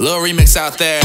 Little remix out there.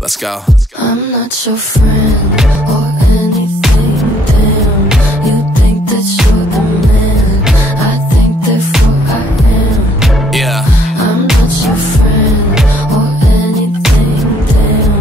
Let's go. I'm not your friend or anything. Damn, you think that you're the man. I think therefore I am. Yeah. I'm not your friend or anything. Damn,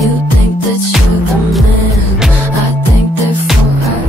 you think that you're the man. I think therefore I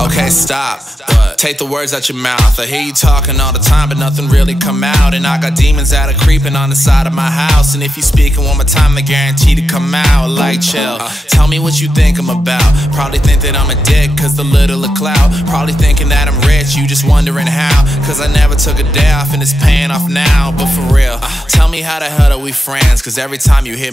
am. Okay, stop. Take the words out your mouth. I hear you talking all the time, but nothing really come out. And I got demons that are creeping on the side of my house. And if you speaking one more time, they guarantee to come out. Like chill. Tell me what you think I'm about. Probably think that I'm a dick, cause the little of clout. Probably thinking that I'm rich, you just wondering how. Cause I never took a day off and it's paying off now. But for real, tell me how the hell are we friends? Cause every time you hit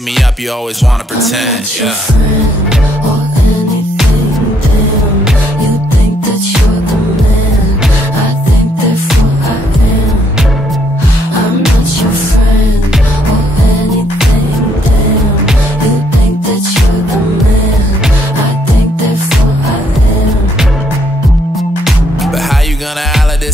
me up, you always wanna pretend. Yeah. Oh,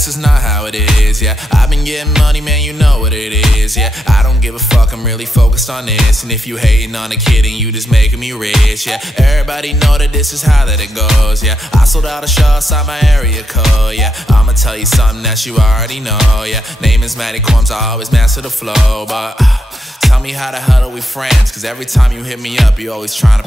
this is not how it is, yeah. I've been getting money, man, you know what it is, yeah. I don't give a fuck, I'm really focused on this. And if you hating on a kid and you just making me rich, yeah. Everybody know that this is how that it goes, yeah. I sold out a show outside my area code, yeah. I'ma tell you something that you already know, yeah. Name is Matty Corms, I always master the flow, but uh, Tell me how the hell are we friends? Cause every time you hit me up, you always trying to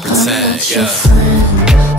pretend, yeah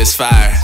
Shit's fire.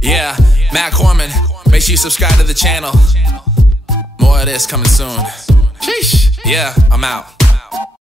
Yeah, Matt Corman. Make sure you subscribe to the channel. More of this coming soon. Sheesh. Yeah, I'm out.